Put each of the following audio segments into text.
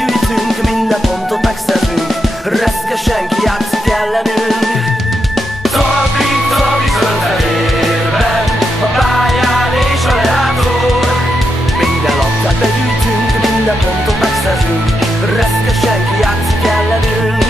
gyűjtünk, minden pontot megszerzünk Reszke senki játszik ellenünk. Zabri, zabri, zöldelérben A pályán és a lelátón Minden labdát begyűjtünk, minden pontot megszerzünk Reszke senki játszik ellenünk.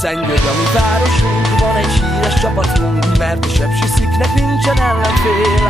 Szennyög a mi városunk, van egy híres csapatunk Mert a sepsisziknek nincsen ellenfél.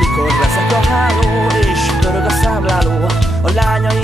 Mikor veszek a háló és pörög a számláló A lányai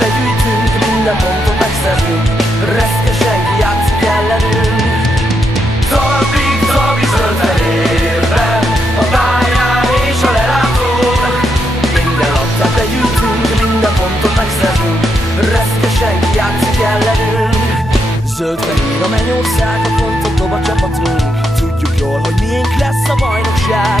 Zöld fehér a mennyország, a pontot dob a csapatunk. Tudjuk jól, hogy miénk lesz a bajnokság.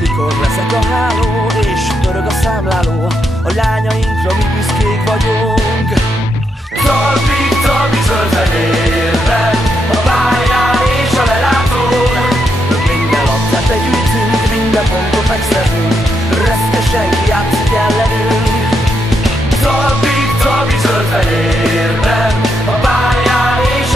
Mikor leszek a háló, és pörög a számláló A lányai